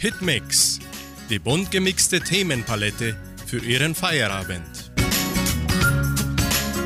Hitmix, die bunt gemixte Themenpalette für Ihren Feierabend.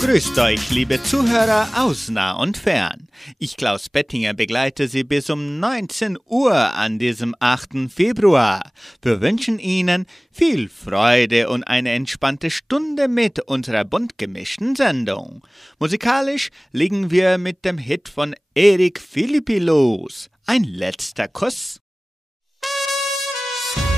Grüßt euch, liebe Zuhörer aus nah und fern. Ich, Klaus Bettinger, begleite Sie bis um 19 Uhr an diesem 8. Februar. Wir wünschen Ihnen viel Freude und eine entspannte Stunde mit unserer bunt gemischten Sendung. Musikalisch liegen wir mit dem Hit von Erik Philippi los. Ein letzter Kuss.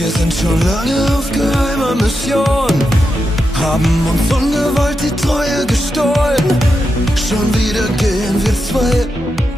Wir sind schon lange auf geheimer Mission, haben uns ungewollt die Treue gestohlen. Schon wieder gehen wir zwei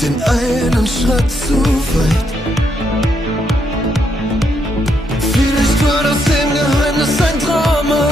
den einen Schritt zu weit. Vielleicht war das im Geheimnis ein Drama,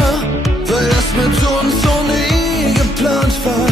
weil das mit uns so nie geplant war.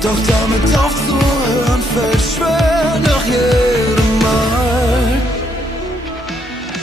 Doch damit aufzuhören fällt schwer nach jedem Mal.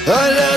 Ein letzter Kuss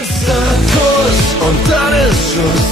und dann ist Schluss.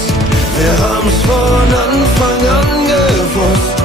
Wir haben's von Anfang an gewusst.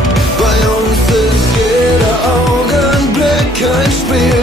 Bei uns ist jeder Augenblick ein Spiel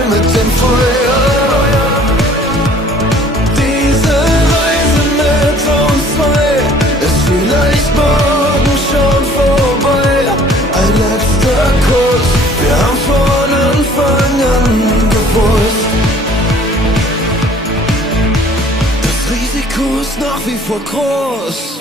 nach wie vor groß.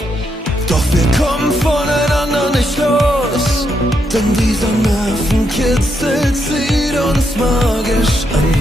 Doch wir kommen voneinander nicht los. Denn dieser Nervenkitzel zieht uns magisch an.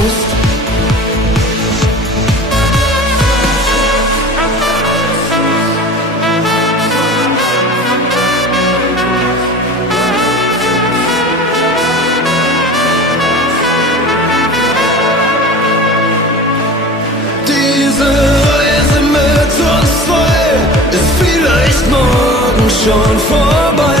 Schon vorbei.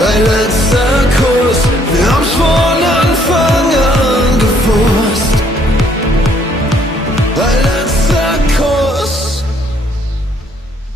Ein letzter Kuss, wir haben's von Anfang an gewusst. Ein letzter Kuss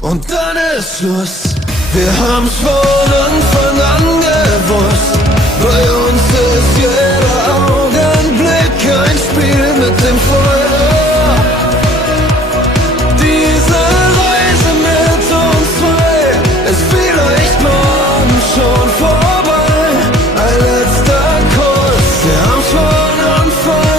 und dann ist Schluss. Wir haben's von Anfang an gewusst.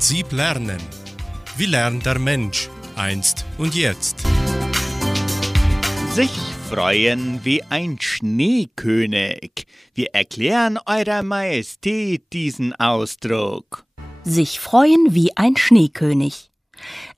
Prinzip Lernen. Wie lernt der Mensch einst und jetzt? Sich freuen wie ein Schneekönig. Wir erklären Eurer Majestät diesen Ausdruck. Sich freuen wie ein Schneekönig.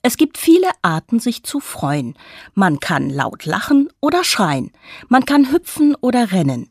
Es gibt viele Arten, sich zu freuen. Man kann laut lachen oder schreien. Man kann hüpfen oder rennen.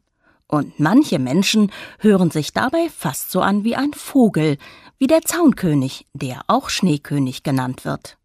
Und manche Menschen hören sich dabei fast so an wie ein Vogel, wie der Zaunkönig, der auch Schneekönig genannt wird.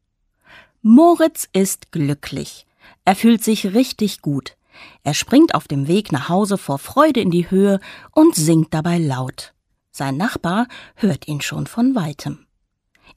Moritz ist glücklich. Er fühlt sich richtig gut. Er springt auf dem Weg nach Hause vor Freude in die Höhe und singt dabei laut. Sein Nachbar hört ihn schon von weitem.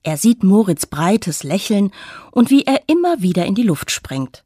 Er sieht Moritz breites Lächeln und wie er immer wieder in die Luft springt.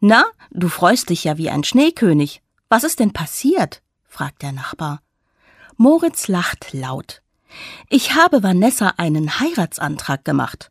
Na, du freust dich ja wie ein Schneekönig. Was ist denn passiert? fragt der Nachbar. Moritz lacht laut. Ich habe Vanessa einen Heiratsantrag gemacht.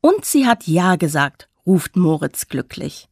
Und sie hat Ja gesagt, ruft Moritz glücklich.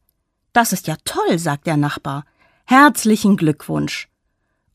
Das ist ja toll, sagt der Nachbar. Herzlichen Glückwunsch.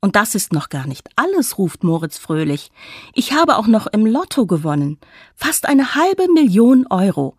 Und das ist noch gar nicht alles, ruft Moritz fröhlich. Ich habe auch noch im Lotto gewonnen. Fast eine halbe Million Euro.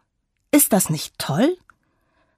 Ist das nicht toll?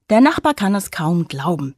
Der Nachbar kann es kaum glauben.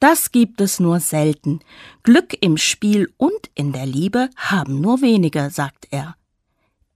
Das gibt es nur selten. Glück im Spiel und in der Liebe haben nur wenige, sagt er.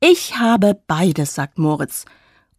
Ich habe beides, sagt Moritz.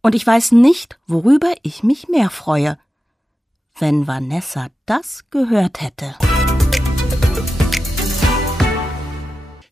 Und ich weiß nicht, worüber ich mich mehr freue. Wenn Vanessa das gehört hätte.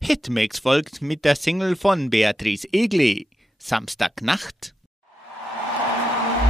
Hitmix folgt mit der Single von Beatrice Egli, Samstagnacht.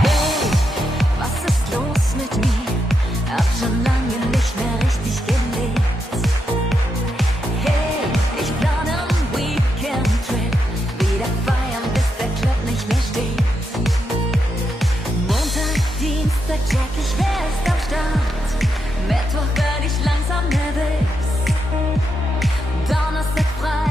Hey, was ist los mit mir? Hab schon lange nicht mehr richtig gelebt.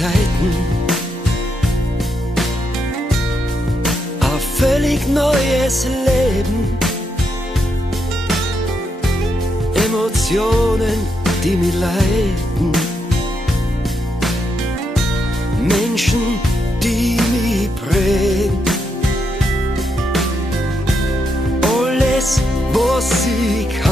Neue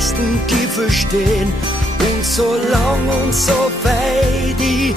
am höchsten Gipfel stehen und so lang und so weit ich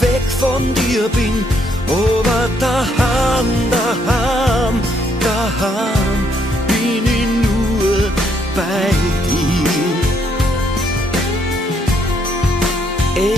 weg von dir bin, aber daheim, daheim, daheim bin ich nur bei dir.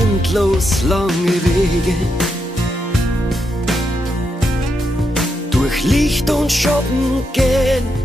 Endlos lange Wege durch Licht und Schatten gehen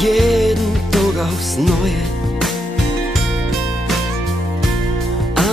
jeden Tag aufs Neue.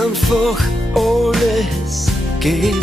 Einfach alles gehen.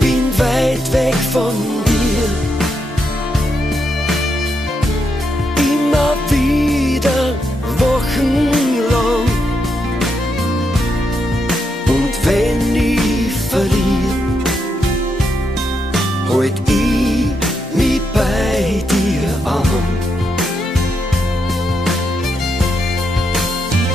Bin weit weg von dir. Immer wieder wochenlang.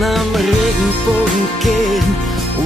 Kann am Regenbogen gehen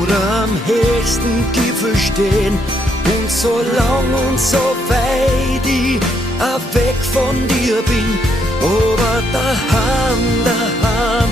oder am höchsten Gipfel stehen und so lang und so weit ich auch weg von dir bin, aber daheim, daheim,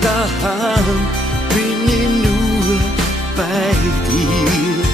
daheim bin ich nur bei dir.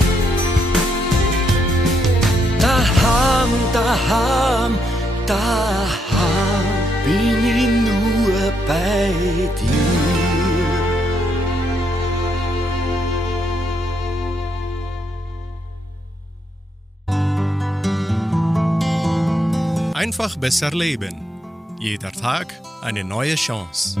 Besser leben. Jeder Tag eine neue Chance.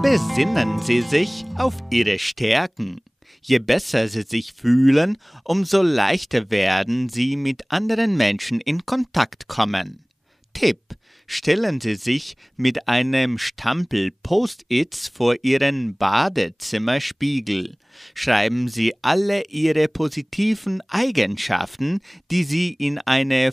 Besinnen Sie sich auf Ihre Stärken. Je besser Sie sich fühlen, umso leichter werden Sie mit anderen Menschen in Kontakt kommen. Tipp. Stellen Sie sich mit einem Stapel Post-its vor Ihren Badezimmerspiegel. Schreiben Sie alle Ihre positiven Eigenschaften, die Sie in eine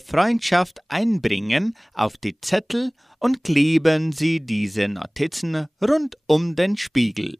Freundschaft einbringen, auf die Zettel und kleben Sie diese Notizen rund um den Spiegel.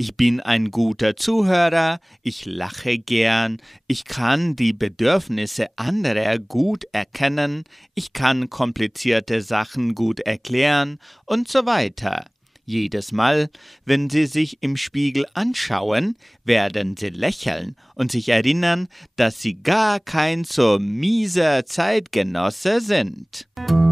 Ich bin ein guter Zuhörer, ich lache gern, ich kann die Bedürfnisse anderer gut erkennen, ich kann komplizierte Sachen gut erklären und so weiter. Jedes Mal, wenn Sie sich im Spiegel anschauen, werden Sie lächeln und sich erinnern, dass Sie gar kein so mieser Zeitgenosse sind.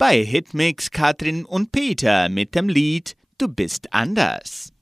Bei Hitmix Katrin und Peter mit dem Lied Du bist anders.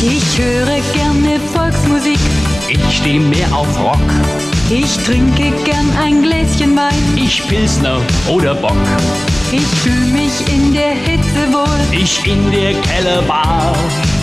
Ich höre gerne Volksmusik, Ich steh mehr auf Rock. ich trinke gern ein Gläschen Wein. Ich Pilsner oder Bock. Ich fühle mich in der Hitze wohl, Ich in der Kellerbar.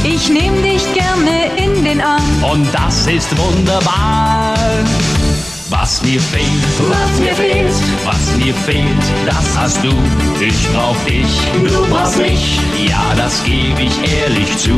Ich nehm dich gerne in den Arm. Und das ist wunderbar. Was mir fehlt, Was mir fehlt, was mir fehlt, das hast du. Ich brauch dich, du brauchst mich, ja, das gebe ich ehrlich zu.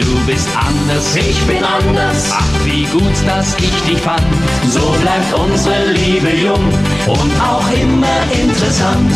Du bist anders, ich bin anders. Ach, wie gut, dass ich dich fand. So bleibt unsere Liebe jung und auch immer interessant.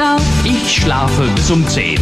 Auf. Ich schlafe bis um 10.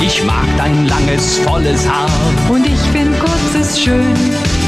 Ich mag dein langes, volles Haar. Und ich find kurzes schön.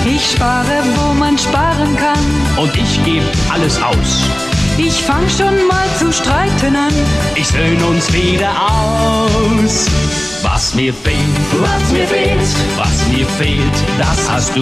Ich spare, wo man sparen kann. Und ich geb alles aus. Ich fang schon mal zu streiten an. Ich söhn uns wieder aus. Was mir fehlt, Was mir fehlt, was mir fehlt, das hast du.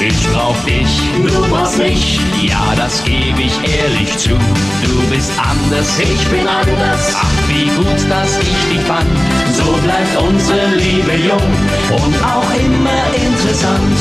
Ich brauch dich, du brauchst mich. ja, das geb ich ehrlich zu. Du bist anders, Ich bin anders, Ach, wie gut, dass ich dich fand. so bleibt unsere Liebe jung und auch immer interessant.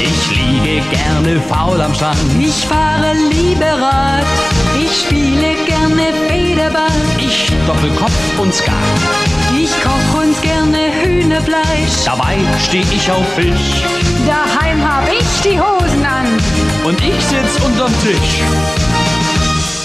Ich liege gerne faul am Strand. Ich fahre Lieberad. Ich spiele gerne Federball. Ich Doppelkopf und Skat. Ich koch uns gerne Hühnerfleisch. Dabei steh ich auf Fisch. Daheim hab ich die Hosen an. Und ich sitz unterm Tisch.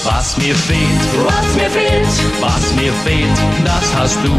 Was mir fehlt, Was mir fehlt, was mir fehlt, das hast du.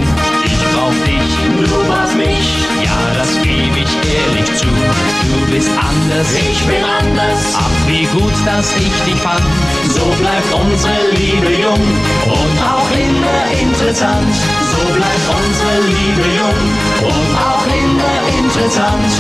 Ich brauch dich, du brauchst mich. ja, das geb ich ehrlich zu. Du bist anders, Ich bin anders, ach, wie gut, dass ich dich fand. so bleibt unsere Liebe jung und auch immer interessant. So bleibt unsere Liebe jung und auch immer interessant.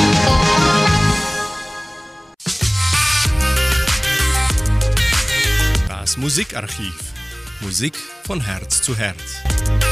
Musikarchiv. Musik von Herz zu Herz.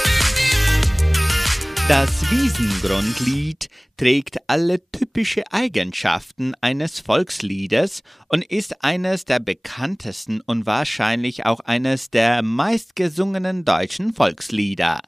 Das Wiesengrundlied trägt alle typische Eigenschaften eines Volksliedes und ist eines der bekanntesten und wahrscheinlich auch eines der meistgesungenen deutschen Volkslieder.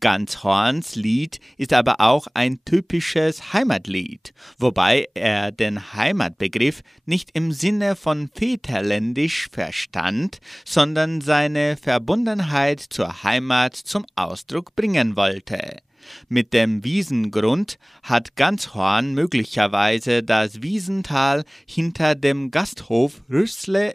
Ganz Horns Lied ist aber auch ein typisches Heimatlied, wobei er den Heimatbegriff nicht im Sinne von väterländisch verstand, sondern seine Verbundenheit zur Heimat zum Ausdruck bringen wollte. Mit dem Wiesengrund hat Ganzhorn möglicherweise das Wiesental hinter dem Gasthof Rüssle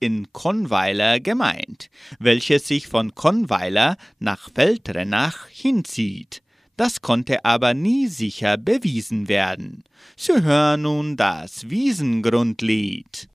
in Konweiler gemeint, welches sich von Konweiler nach Feldrenach hinzieht. Das konnte aber nie sicher bewiesen werden. Sie hören nun das Wiesengrundlied.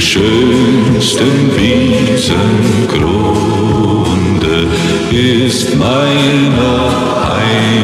Im schönsten Wiesengrunde ist meine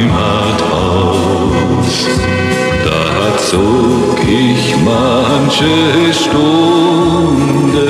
Heimathaus. Da zog ich manche Stunde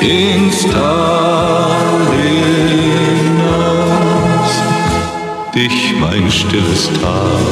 ins Tal hinaus. Dich, mein stilles Tal,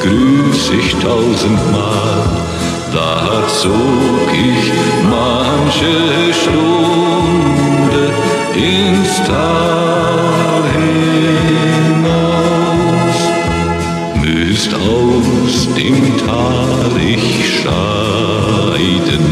grüß ich tausendmal. Da zog ich manche Stunde ins Tal hinaus. Müsst aus dem Tal ich scheiden,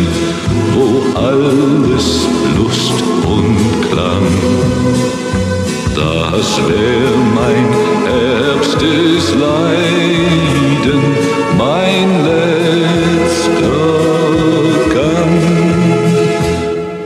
wo alles Lust und Klang. Das wär mein erstes Leiden,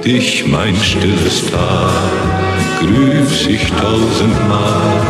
Dich, mein stilles Tal, grüß ich tausendmal.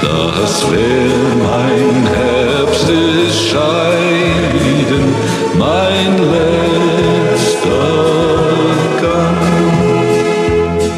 Das wär mein Herbstes Scheiden, mein letzter Gang.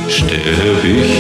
Sterb ich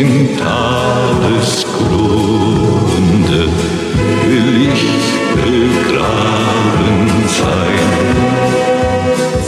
im Talesgrunde, will ich begraben sein.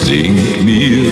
Sing mir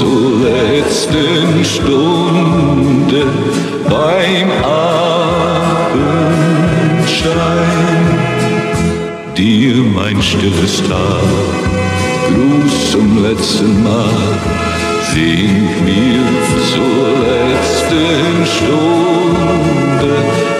zur letzten Stunde beim Abendschein dir mein stilles Tal, Gruß zum letzten Mal, sing mir zur letzten Stunde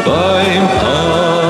beim Abendschein.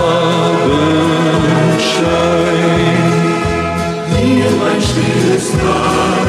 Hier mein stilles Tal,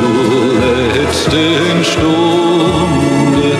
zur letzten Stunde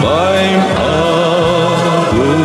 beim Abendschein.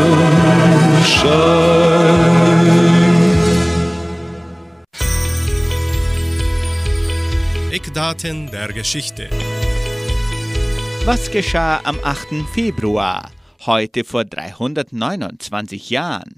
Eckdaten der Geschichte. Was geschah am 8. Februar? heute vor 329 Jahren.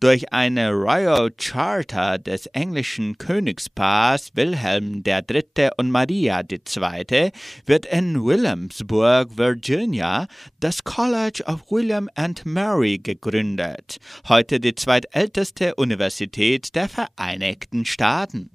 Durch eine Royal Charter des englischen Königspaars Wilhelm III. und Maria II. wird in Williamsburg, Virginia, das College of William and Mary gegründet, heute die zweitälteste Universität der Vereinigten Staaten.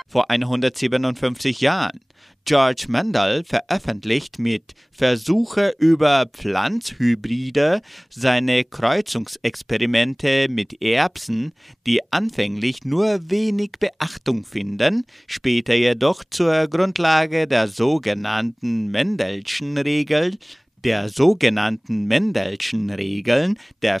Vor 157 Jahren George Mendel veröffentlicht mit Versuche über Pflanzhybride seine Kreuzungsexperimente mit Erbsen, die anfänglich nur wenig Beachtung finden, später jedoch zur Grundlage der sogenannten Mendelschen Regel der sogenannten Mendelschen Regeln der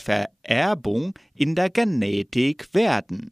Vererbung in der Genetik werden.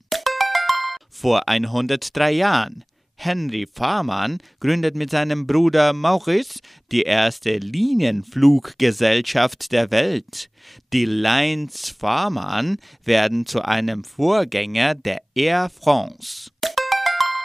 Vor 103 Jahren Henry Farman gründet mit seinem Bruder Maurice die erste Linienfluggesellschaft der Welt. Die Lines Farman werden zu einem Vorgänger der Air France.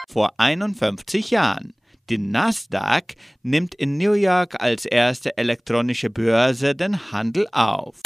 Vor 51 Jahren die Nasdaq nimmt in New York als erste elektronische Börse den Handel auf.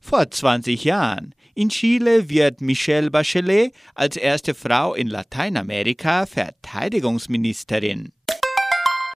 Vor 20 Jahren in Chile wird Michelle Bachelet als erste Frau in Lateinamerika Verteidigungsministerin.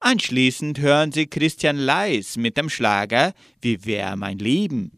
Anschließend hören Sie Christian Leis mit dem Schlager Wie wär mein Leben.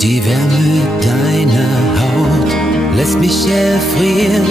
Die Wärme deiner Haut lässt mich erfrieren.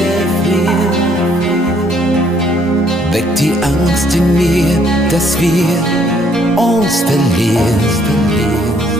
Weckt die Angst in mir, dass wir uns verlieren.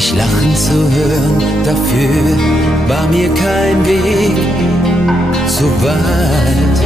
Dich lachen zu hören, dafür war mir kein Weg so weit.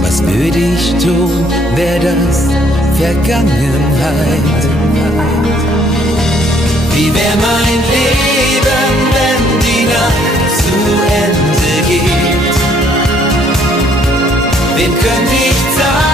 Was würde ich tun, wär das Vergangenheit? Wie wär mein Leben, wenn die Nacht zu Ende geht? Wem könnte ich zeigen,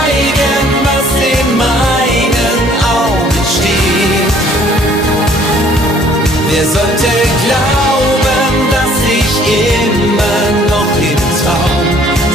Wer sollte glauben, dass ich immer noch im Traum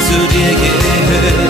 zu dir gehöre?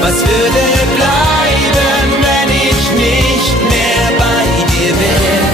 Was würde bleiben, wenn ich nicht mehr bei dir wäre?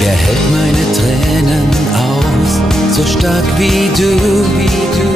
Wer hält meine Tränen aus, so stark wie du, wie du?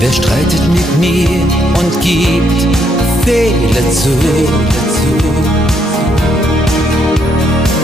Wer streitet mit mir und gibt Fehler zu?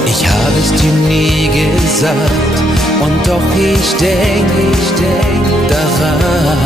Ich habe es dir nie gesagt und doch ich denk, ich denk daran.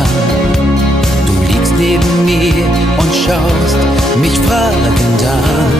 Du liegst neben mir und schaust mich fragend an.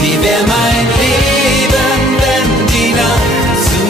Wie wär mein Leben, wenn die Nacht zu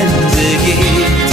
Ende geht?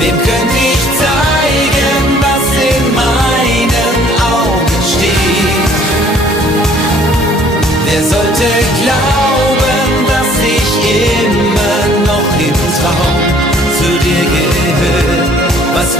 Wem könnte ich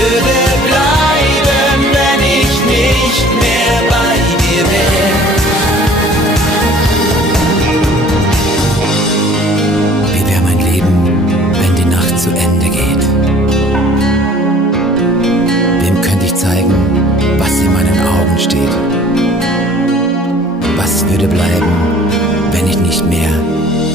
würde bleiben, wenn ich nicht mehr bei dir wäre? Wie wäre mein Leben, wenn die Nacht zu Ende geht? Wem könnte ich zeigen, was in meinen Augen steht? Was würde bleiben, wenn ich nicht mehr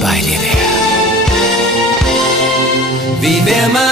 bei dir wäre? Wie wäre mein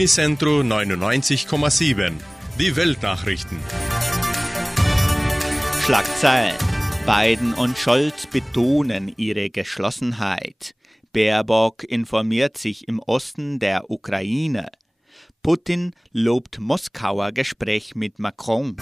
Unicentro 99,7. Die Weltnachrichten. Schlagzeilen. Biden und Scholz betonen ihre Geschlossenheit. Baerbock informiert sich im Osten der Ukraine. Putin lobt Moskauer Gespräch mit Macron.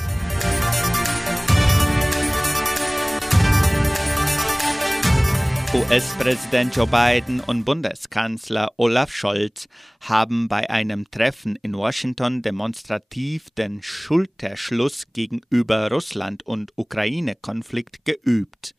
US-Präsident Joe Biden und Bundeskanzler Olaf Scholz haben bei einem Treffen in Washington demonstrativ den Schulterschluss gegenüber Russland und Ukraine-Konflikt geübt.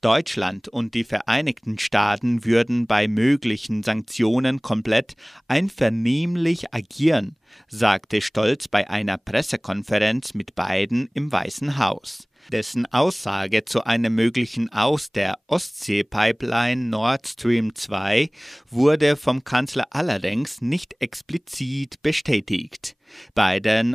Deutschland und die Vereinigten Staaten würden bei möglichen Sanktionen komplett einvernehmlich agieren, sagte Stolz bei einer Pressekonferenz mit Biden im Weißen Haus. Dessen Aussage zu einem möglichen Aus der Ostsee-Pipeline Nord Stream 2 wurde vom Kanzler allerdings nicht explizit bestätigt. Biden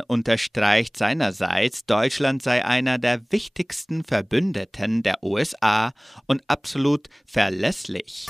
unterstreicht seinerseits, Deutschland sei einer der wichtigsten Verbündeten der USA und absolut verlässlich.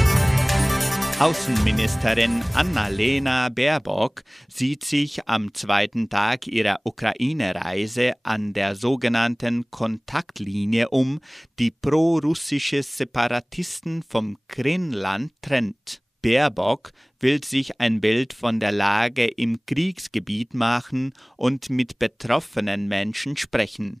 Außenministerin Annalena Baerbock sieht sich am zweiten Tag ihrer Ukraine-Reise an der sogenannten Kontaktlinie um, die pro-russische Separatisten vom Krimland trennt. Baerbock will sich ein Bild von der Lage im Kriegsgebiet machen und mit betroffenen Menschen sprechen.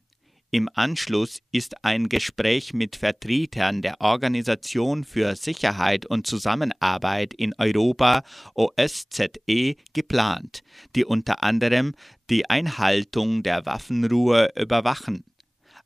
Im Anschluss ist ein Gespräch mit Vertretern der Organisation für Sicherheit und Zusammenarbeit in Europa OSZE geplant, die unter anderem die Einhaltung der Waffenruhe überwachen.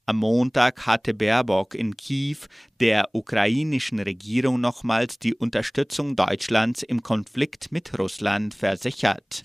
Am Montag hatte Baerbock in Kiew der ukrainischen Regierung nochmals die Unterstützung Deutschlands im Konflikt mit Russland versichert.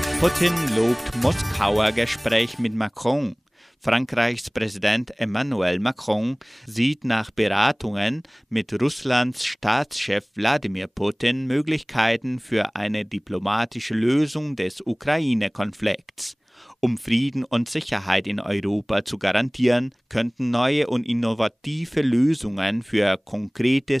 Putin lobt Moskauer Gespräch mit Macron. Frankreichs Präsident Emmanuel Macron sieht nach Beratungen mit Russlands Staatschef Wladimir Putin Möglichkeiten für eine diplomatische Lösung des Ukraine-Konflikts. Um Frieden und Sicherheit in Europa zu garantieren, könnten neue und innovative Lösungen für konkrete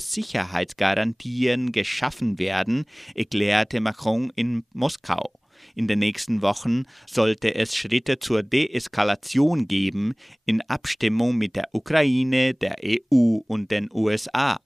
Sicherheitsgarantien geschaffen werden, erklärte Macron in Moskau. In den nächsten Wochen sollte es Schritte zur Deeskalation geben, in Abstimmung mit der Ukraine, der EU und den USA.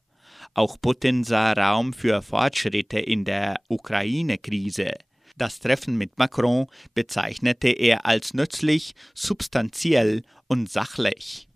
Auch Putin sah Raum für Fortschritte in der Ukraine-Krise. Das Treffen mit Macron bezeichnete er als nützlich, substanziell und sachlich.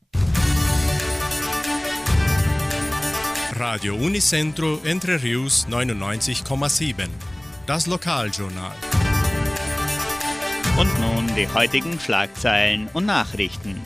Radio Unicentro Entre Rius 99,7. Das Lokaljournal. Und nun die heutigen Schlagzeilen und Nachrichten.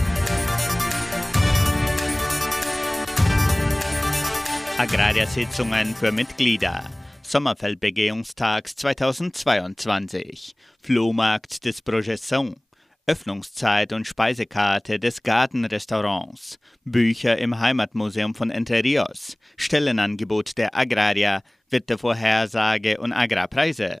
Agrariersitzungen für Mitglieder. Sommerfeldbegehungstags 2022. Flohmarkt des Projection. Öffnungszeit und Speisekarte des Gartenrestaurants. Bücher im Heimatmuseum von Entre Rios. Stellenangebot der Agrarier. Wettervorhersage und Agrarpreise.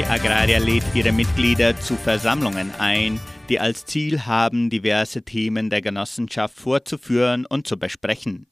Die Agrarier lädt ihre Mitglieder zu Versammlungen ein, die als Ziel haben, diverse Themen der Genossenschaft vorzuführen und zu besprechen.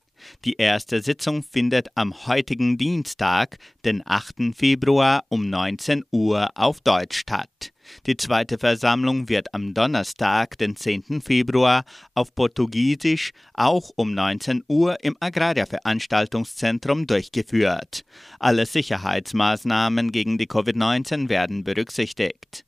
Die erste Sitzung findet am heutigen Dienstag, den 8. Februar um 19 Uhr auf Deutsch statt. Die zweite Versammlung wird am Donnerstag, den 10. Februar auf Portugiesisch auch um 19 Uhr im Agrarveranstaltungszentrum durchgeführt. Alle Sicherheitsmaßnahmen gegen die Covid-19 werden berücksichtigt.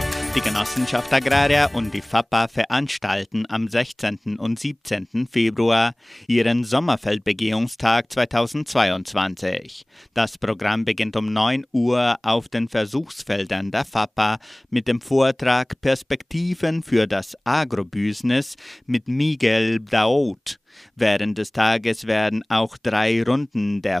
Die Genossenschaft Agraria und die FAPA veranstalten am 16. und 17. Februar ihren Sommerfeldbegehungstag 2022. Das Programm beginnt um 9 Uhr auf den Versuchsfeldern der FAPA mit dem Vortrag Perspektiven für das Agrobusiness mit Miguel Daoud. Während des Tages werden auch drei Runden der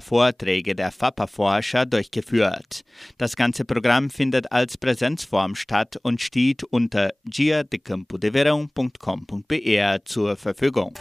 Vorträge der FAPA-Forscher durchgeführt. Das ganze Programm findet als Präsenzform statt und steht unter giadecampodeverão.com.br zur Verfügung.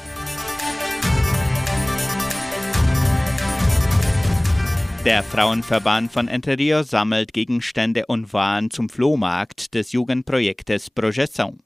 Der Frauenverband von Entre Rios sammelt Gegenstände und Waren zum Flohmarkt des Jugendprojektes Projeção.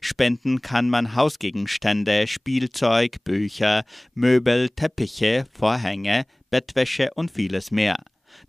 Spenden kann man Hausgegenstände, Spielzeug, Bücher, Möbel, Teppiche, Vorhänge, Bettwäsche und vieles mehr.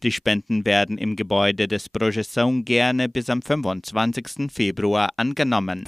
Die Spenden werden im Gebäude des Projeção gerne bis am 25. Februar angenommen.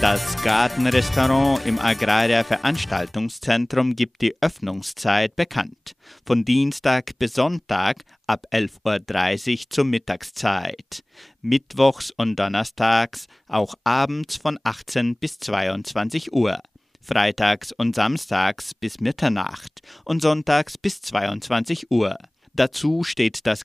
Das Gartenrestaurant im Agraria Veranstaltungszentrum gibt die Öffnungszeit bekannt. Von Dienstag bis Sonntag ab 11.30 Uhr zur Mittagszeit. Mittwochs und Donnerstags auch abends von 18 bis 22 Uhr. Freitags und Samstags bis Mitternacht und Sonntags bis 22 Uhr. Dazu steht das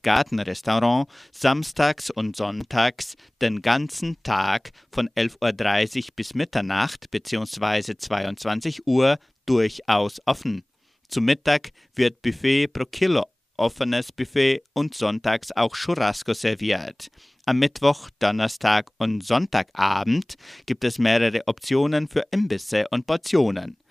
Gartenrestaurant samstags und sonntags den ganzen Tag von 11.30 Uhr bis Mitternacht bzw. 22 Uhr durchaus offen. Zu Mittag wird Buffet pro Kilo, offenes Buffet und sonntags auch Churrasco serviert. Am Mittwoch, Donnerstag und Sonntagabend gibt es mehrere Optionen für Imbisse und Portionen.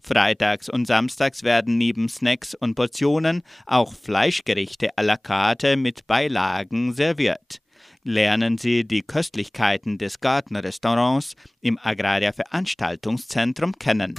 Freitags und Samstags werden neben Snacks und Portionen auch Fleischgerichte à la carte mit Beilagen serviert. Lernen Sie die Köstlichkeiten des Gartenrestaurants im Agraria Veranstaltungszentrum kennen.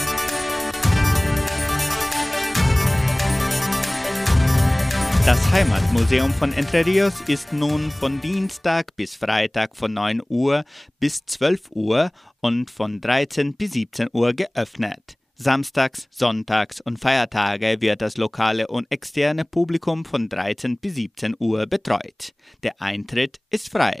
Das Heimatmuseum von Entre Rios ist nun von Dienstag bis Freitag von 9 Uhr bis 12 Uhr und von 13 bis 17 Uhr geöffnet. Samstags, Sonntags und Feiertage wird das lokale und externe Publikum von 13 bis 17 Uhr betreut. Der Eintritt ist frei.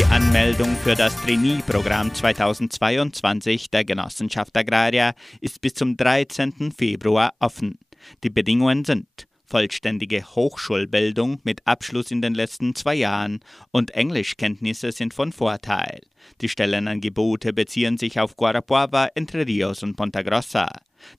Die Anmeldung für das Trainee-Programm 2022 der Genossenschaft Agraria ist bis zum 13. Februar offen. Die Bedingungen sind vollständige Hochschulbildung mit Abschluss in den letzten zwei Jahren und Englischkenntnisse sind von Vorteil. Die Stellenangebote beziehen sich auf Guarapuava, Entre Rios und Ponta Grossa.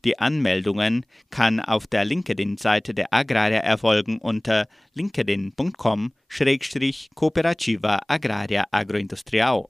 Die Anmeldungen kann auf der LinkedIn-Seite der Agraria erfolgen unter linkedin.com-cooperativa agraria agroindustrial.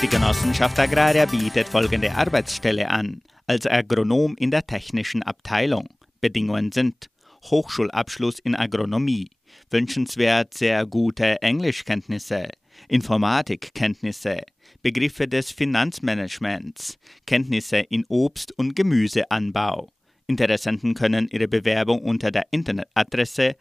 Die Genossenschaft Agraria bietet folgende Arbeitsstelle an. Als Agronom in der technischen Abteilung. Bedingungen sind Hochschulabschluss in Agronomie, wünschenswert sehr gute Englischkenntnisse, Informatikkenntnisse, Begriffe des Finanzmanagements, Kenntnisse in Obst- und Gemüseanbau. Interessenten können ihre Bewerbung unter der Internetadresse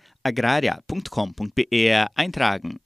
agraria.com.br eintragen.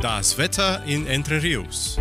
Das Wetter in Entre Rios.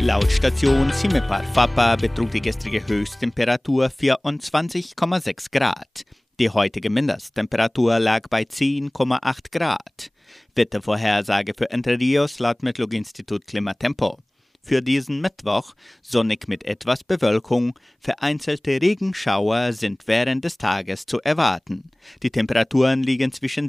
Laut Station Simepar Fapa betrug die gestrige Höchsttemperatur 24,6 Grad. Die heutige Mindesttemperatur lag bei 10,8 Grad. Wettervorhersage für Entre Rios laut Metlog-Institut Klimatempo. Für diesen Mittwoch sonnig mit etwas Bewölkung, vereinzelte Regenschauer sind während des Tages zu erwarten. Die Temperaturen liegen zwischen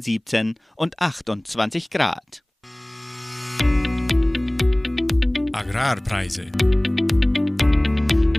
17 und 28 Grad. Agrarpreise.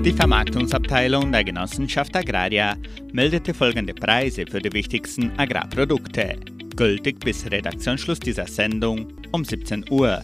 Die Vermarktungsabteilung der Genossenschaft Agraria meldete folgende Preise für die wichtigsten Agrarprodukte. Gültig bis Redaktionsschluss dieser Sendung um 17 Uhr.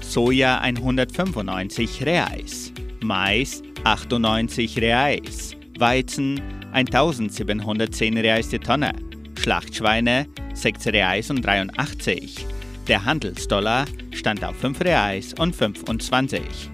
Soja 195 Reais, Mais 98 Reais, Weizen 1710 Reais die Tonne, Schlachtschweine 6 Reais und 83. Der Handelsdollar stand auf 5 Reais und 25.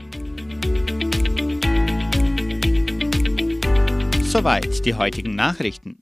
Soweit die heutigen Nachrichten.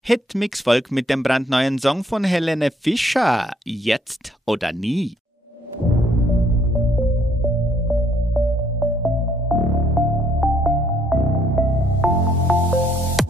Hitmix folgt mit dem brandneuen Song von Helene Fischer. Jetzt oder nie.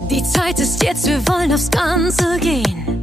Die Zeit ist jetzt, wir wollen aufs Ganze gehen.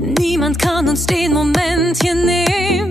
Niemand kann uns den Moment hier nehmen.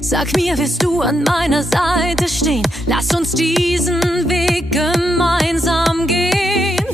Sag mir, wirst du an meiner Seite stehen? Lass uns diesen Weg gemeinsam gehen.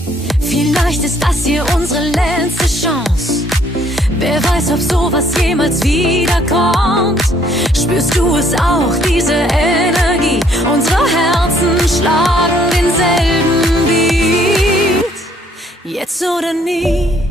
Vielleicht ist das hier unsere letzte Chance. Wer weiß, ob sowas jemals wiederkommt. Spürst du es auch, diese Energie? Unsere Herzen schlagen denselben Beat. Jetzt oder nie.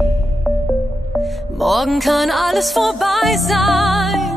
Morgen kann alles vorbei sein.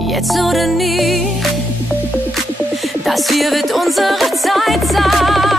Jetzt oder nie. Das hier wird unsere Zeit sein.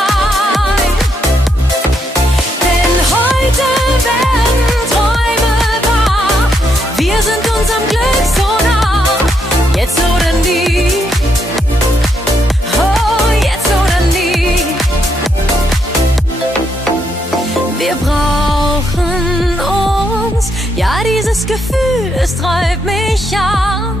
Gefühl, es treibt mich an.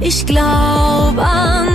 Ich glaub an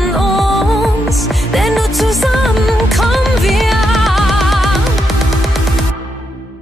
uns, denn nur zusammen kommen wir.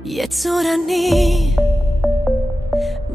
Jetzt oder nie.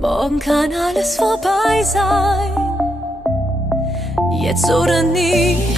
Morgen kann alles vorbei sein. Jetzt oder nie.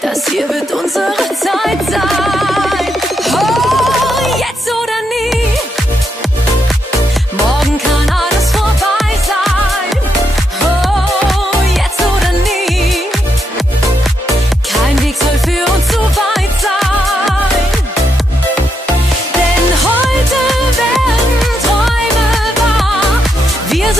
Das hier wird unsere Zeit sein.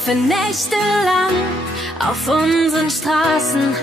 Ich laufe nächtelang auf unseren Straßen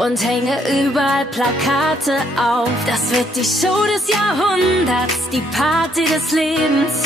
und hänge überall Plakate auf. Das wird die Show des Jahrhunderts, die Party des Lebens.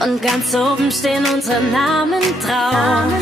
Und ganz oben stehen unsere Namen drauf.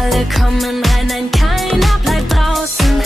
Alle kommen rein, nein, keiner bleibt draußen.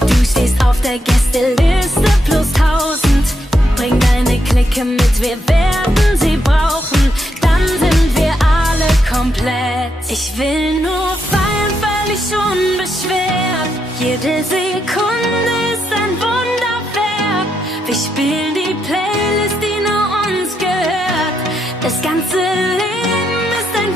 Du stehst auf der Gästeliste plus tausend. Bring deine Clique mit, wir werden sie brauchen. Dann sind wir alle komplett. Ich will nur feiern, völlig unbeschwert. Jede Sekunde ist ein Wunderwerk. Wir spielen die Playlist, die nur uns gehört. Das ganze Leben ist ein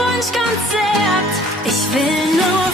Wunschkonzert. Ich will nur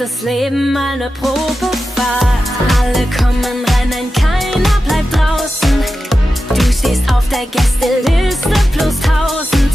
das Leben mal ne Probefahrt. Alle kommen rein, nein, keiner bleibt draußen. Du stehst auf der Gästeliste plus tausend.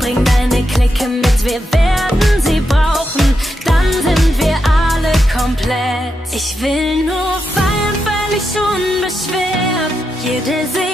Bring deine Clique mit, wir werden sie brauchen. Dann sind wir alle komplett. Ich will nur feiern, völlig unbeschwert. Jede Sekunde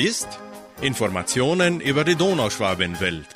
Gewusst? Informationen über die Donauschwabenwelt.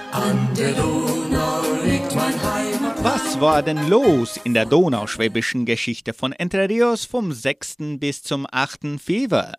Was war denn los in der donauschwäbischen Geschichte von Entre Rios vom 6. bis zum 8. Februar?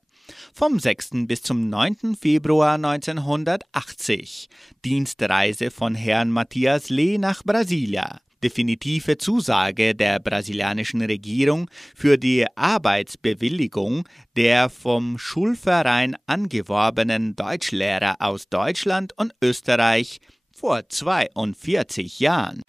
Vom 6. bis zum 9. Februar 1980. Dienstreise von Herrn Matthias Lee nach Brasilia. Definitive Zusage der brasilianischen Regierung für die Arbeitsbewilligung der vom Schulverein angeworbenen Deutschlehrer aus Deutschland und Österreich vor 42 Jahren.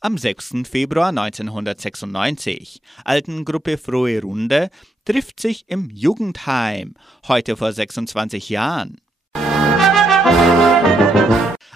Am 6. Februar 1996. Altengruppe Frohe Runde trifft sich im Jugendheim, heute vor 26 Jahren.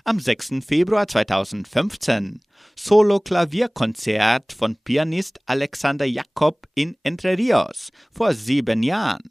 Am 6. Februar 2015. Solo-Klavierkonzert von Pianist Alexander Jakob in Entre Rios vor sieben Jahren.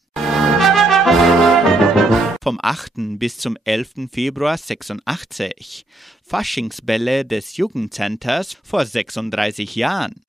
Vom 8. bis zum 11. Februar 86. Faschingsbälle des Jugendcenters vor 36 Jahren.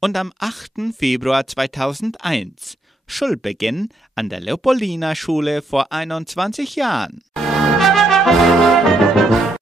Und am 8. Februar 2001. Schulbeginn an der Leopoldina-Schule vor 21 Jahren.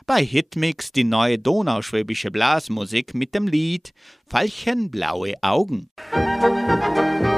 Bei Hitmix die neue donauschwäbische Blasmusik mit dem Lied Veilchenblaue Augen. Veilchenblaue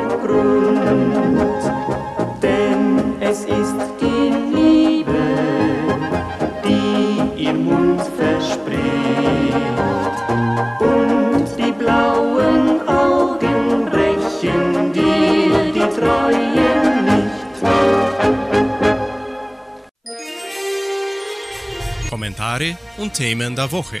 Kommentare und Themen der Woche.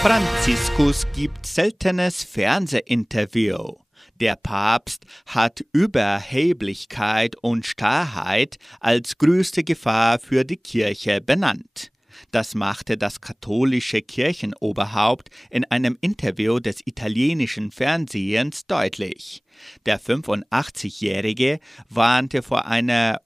Franziskus gibt seltenes Fernsehinterview. Der Papst hat Überheblichkeit und Starrheit als größte Gefahr für die Kirche benannt. Das machte das katholische Kirchenoberhaupt in einem Interview des italienischen Fernsehens deutlich. Der 85-Jährige warnte vor einer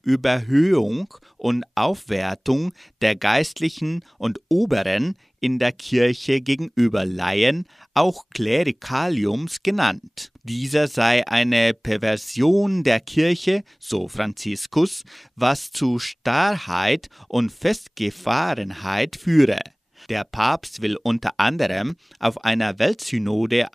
Überhöhung und Aufwertung der Geistlichen und Oberen in der Kirche gegenüber Laien, auch Klerikaliums genannt. Dieser sei eine Perversion der Kirche, so Franziskus, was zu Starrheit und Festgefahrenheit führe. Der Papst will unter anderem auf einer Weltsynode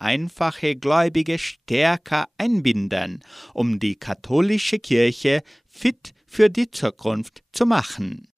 einfache Gläubige stärker einbinden, um die katholische Kirche fit für die Zukunft zu machen.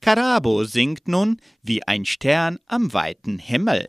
Karabo singt nun wie ein Stern am weiten Himmel.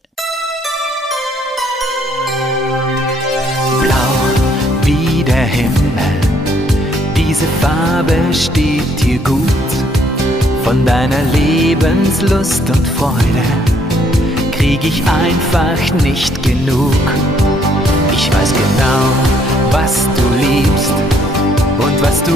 Blau wie der Himmel, diese Farbe steht dir gut. Von deiner Lebenslust und Freude krieg ich einfach nicht genug. Ich weiß genau, was du liebst und was du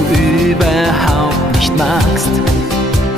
überhaupt nicht magst.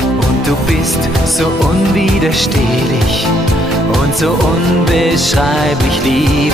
Und du bist so unwiderstehlich und so unbeschreiblich lieb.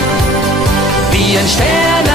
Wie ein Stern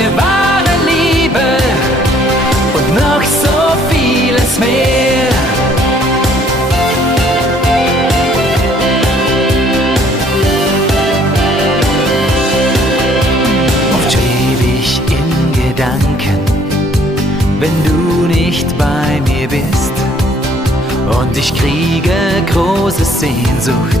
ich kriege große Sehnsucht,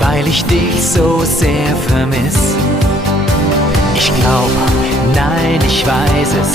weil ich dich so sehr vermiss. Ich glaube, nein, ich weiß es.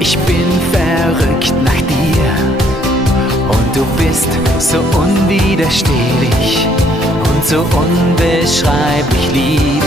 Ich bin verrückt nach dir. Und du bist so unwiderstehlich und so unbeschreiblich lieb.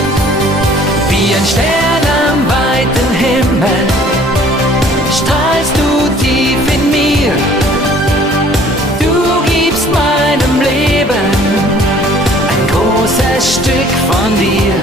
Wie ein Stern am weiten Himmel strahlst du großes Stück von dir.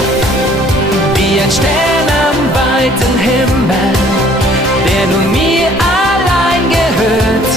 Wie ein Stern am weiten Himmel, der nur mir allein gehört.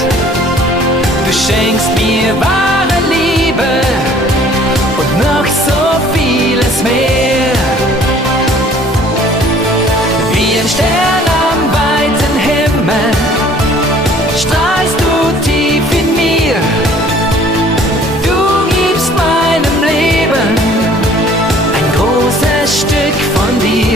Du schenkst mir wahre Liebe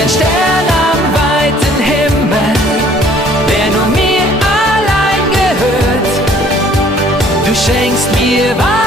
Ein Stern am weiten Himmel, der nur mir allein gehört. Du schenkst mir wahre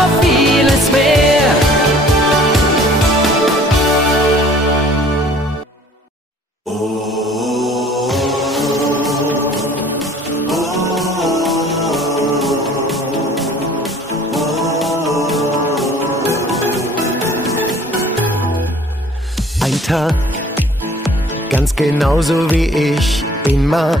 genauso wie ich ihn mag.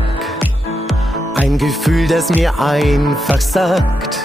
Ein Gefühl, das mir einfach sagt,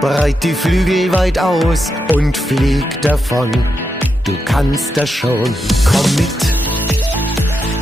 breit die Flügel weit aus und flieg davon. Du kannst das schon, komm mit.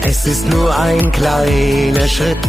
Es ist nur ein kleiner Schritt,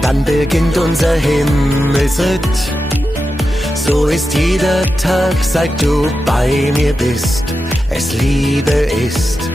dann beginnt unser Himmelsritt. So ist jeder Tag, seit du bei mir bist, es Liebe ist.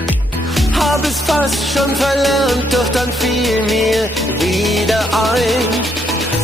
Es fast schon verlernt, doch dann fiel mir wieder ein.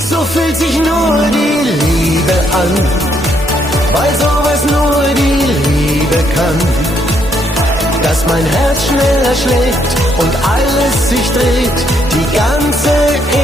So fühlt sich nur die Liebe an, weil sowas nur die Liebe kann. Dass mein Herz schneller schlägt und alles sich dreht, die ganze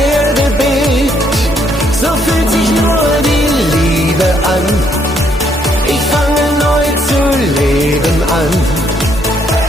Erde bebt. So fühlt sich nur die Liebe an. Ich fange neu zu leben an.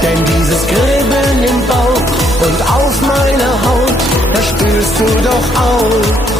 Denn dieses Kribbeln im Bauch und auf meiner Haut, das spürst du doch auch.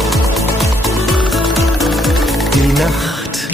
Die Nacht,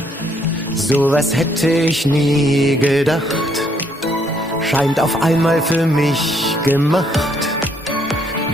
sowas hätte ich nie gedacht, scheint auf einmal für mich gemacht.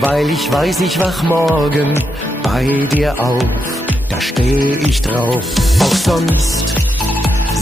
Weil ich weiß, ich wach morgen bei dir auf, da steh ich drauf. Auch sonst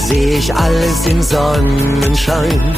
seh ich alles in Sonnenschein,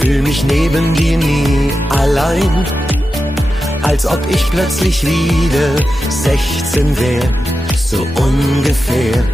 fühl mich neben dir nie allein, als ob ich plötzlich wieder 16 wär, so ungefähr.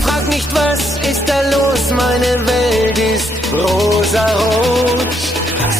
Frag nicht, was ist da los, meine Welt ist rosarot.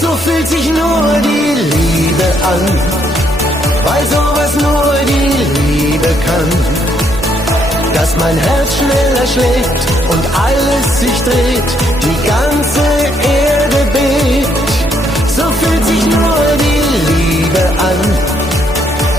So fühlt sich nur die Liebe an, weil sowas nur die Liebe kann. Dass mein Herz schneller schlägt und alles sich dreht, die ganze Erde bebt. So fühlt sich nur die Liebe an.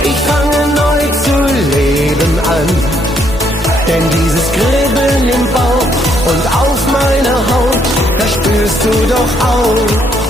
Ich fange neu zu leben an. Denn dieses Kribbeln im Bauch und auf meiner Haut, das spürst du doch auch.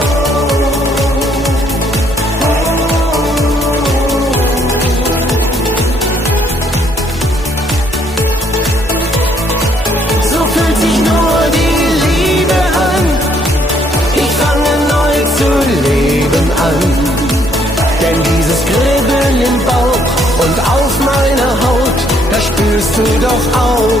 Spürst du doch auch.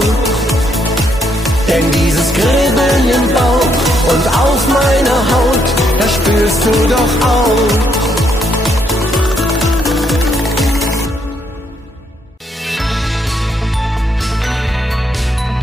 Denn dieses Kribbeln im Bauch und auf meiner Haut, das spürst du doch auch.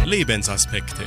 Lebensaspekte.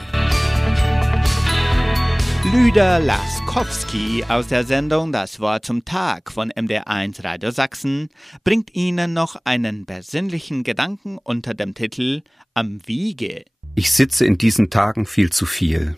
Lüder Laskowski aus der Sendung Das Wort zum Tag von MDR1 Radio Sachsen bringt Ihnen noch einen besinnlichen Gedanken unter dem Titel Am Wiege. Ich sitze in diesen Tagen viel zu viel.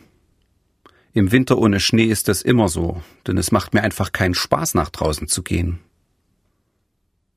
Im Winter ohne Schnee ist das immer so, denn es macht mir einfach keinen Spaß, nach draußen zu gehen.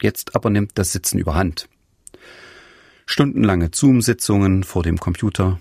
Jetzt aber nimmt das Sitzen überhand. Stundenlange Zoom-Sitzungen vor dem Computer,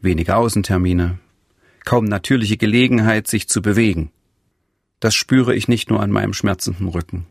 wenige Außentermine, kaum natürliche Gelegenheit, sich zu bewegen. Das spüre ich nicht nur an meinem schmerzenden Rücken.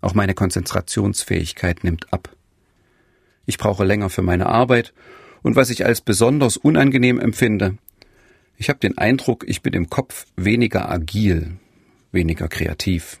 Auch meine Konzentrationsfähigkeit nimmt ab. Ich brauche länger für meine Arbeit und was ich als besonders unangenehm empfinde, ich habe den Eindruck, ich bin im Kopf weniger agil, weniger kreativ.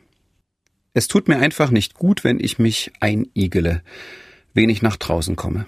Es tut mir einfach nicht gut, wenn ich mich einigele, wenig nach draußen komme.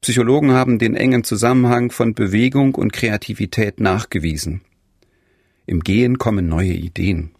Psychologen haben den engen Zusammenhang von Bewegung und Kreativität nachgewiesen. Im Gehen kommen neue Ideen.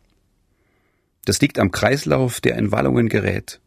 Das liegt am Kreislauf, der in Wallungen gerät,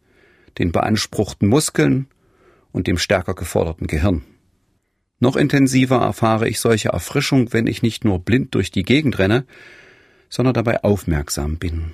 den beanspruchten Muskeln und dem stärker geforderten Gehirn. Noch intensiver erfahre ich solche Erfrischung, wenn ich nicht nur blind durch die Gegend renne, sondern dabei aufmerksam bin.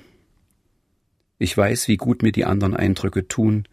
Ich weiß, wie gut mir die anderen Eindrücke tun,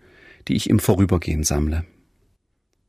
die ich im Vorübergehen sammle.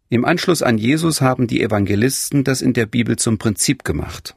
Im Anschluss an Jesus haben die Evangelisten das in der Bibel zum Prinzip gemacht.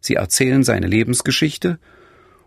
Sie erzählen seine Lebensgeschichte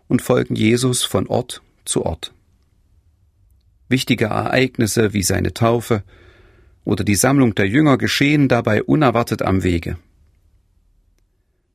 und folgen Jesus von Ort zu Ort. Wichtige Ereignisse wie seine Taufe oder die Sammlung der Jünger geschehen dabei unerwartet am Wege.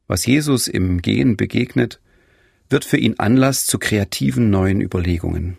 Was Jesus im Gehen begegnet, wird für ihn Anlass zu kreativen neuen Überlegungen.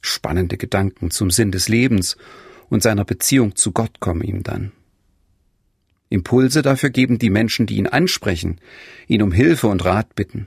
Spannende Gedanken zum Sinn des Lebens und seiner Beziehung zu Gott kommen ihm dann. Impulse dafür geben die Menschen, die ihn ansprechen, ihn um Hilfe und Rat bitten.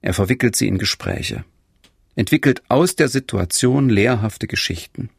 Er verwickelt sie in Gespräche, entwickelt aus der Situation lehrhafte Geschichten,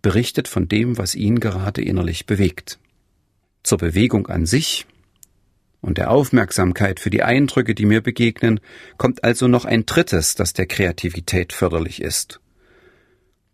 berichtet von dem, was ihn gerade innerlich bewegt. Zur Bewegung an sich und der Aufmerksamkeit für die Eindrücke, die mir begegnen, kommt also noch ein drittes, das der Kreativität förderlich ist.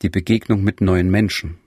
Die Begegnung mit neuen Menschen.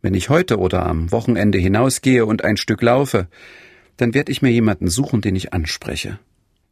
Wenn ich heute oder am Wochenende hinausgehe und ein Stück laufe, dann werde ich mir jemanden suchen, den ich anspreche,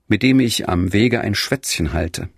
mit dem ich am Wege ein Schwätzchen halte,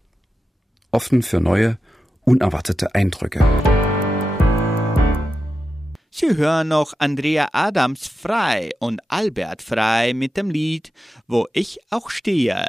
offen für neue, unerwartete Eindrücke. Sie hören noch Andrea Adams Frei und Albert Frei mit dem Lied Wo ich auch stehe.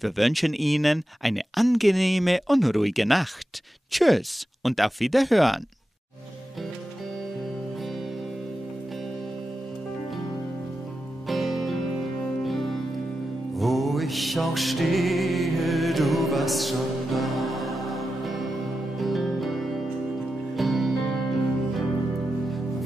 Wir wünschen Ihnen eine angenehme und ruhige Nacht. Tschüss und auf Wiederhören. Wo ich auch stehe, du warst schon da.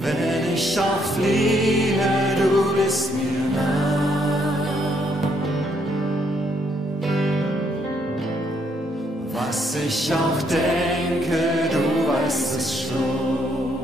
Wenn ich auch fliehe, du bist mir nah. Was ich auch denke, du weißt es schon.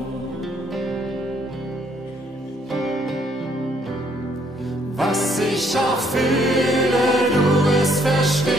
Was ich auch fühle, du wirst verstehen.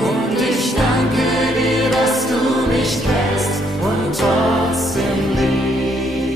Und ich danke dir, dass du mich kennst und trotzdem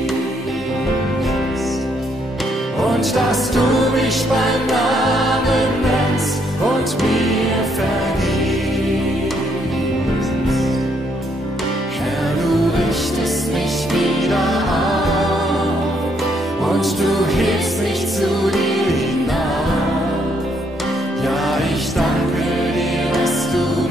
liebst. Und dass du mich beim Namen